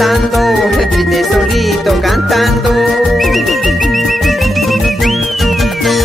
cantando, el triste solito cantando.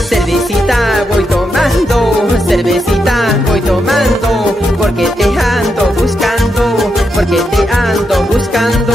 Cervecita voy tomando, cervecita voy tomando, porque te ando buscando, porque te ando buscando.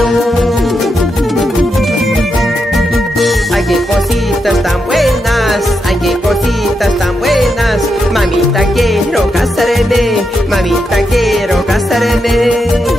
Ay, que cositas tan buenas, ay, que cositas tan buenas, mamita quiero casarme, mamita quiero casarme.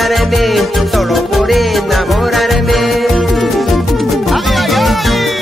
Enamorarme, solo por enamorarme. ¡Ay, ay, ay!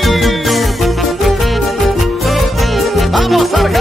¡Vamos, sargento!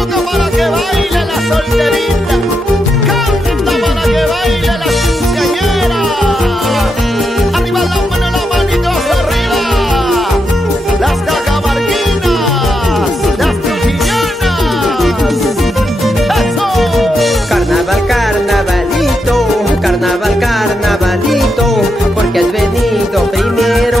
Carnavalito, porque has venido primero,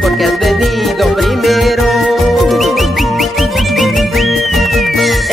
porque has venido primero.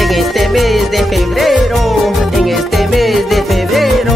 En este mes de febrero, en este mes de febrero,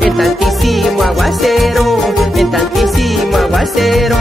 en tantísimo aguacero, en tantísimo aguacero.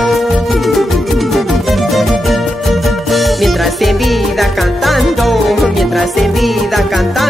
Mientras en vida cantando, mientras en vida cantando,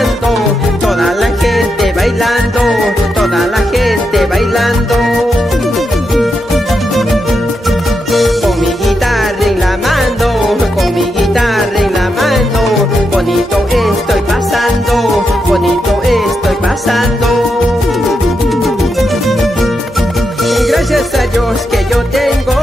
gracias a Dios que yo tengo,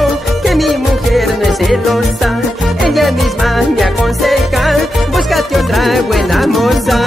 que mi mujer no es celosa, ella misma me aconseja, búscate otra buena moza.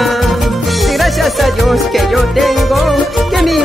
Gracias a Dios que yo tengo, que mi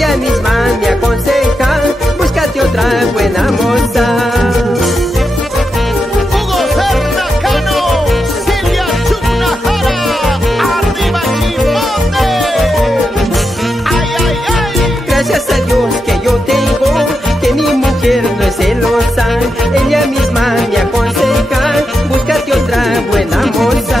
buena moza.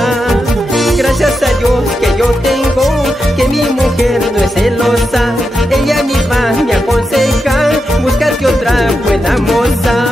Gracias a Dios que yo tengo, que mi mujer no es celosa. Ella misma me aconseja, búscate otra buena moza.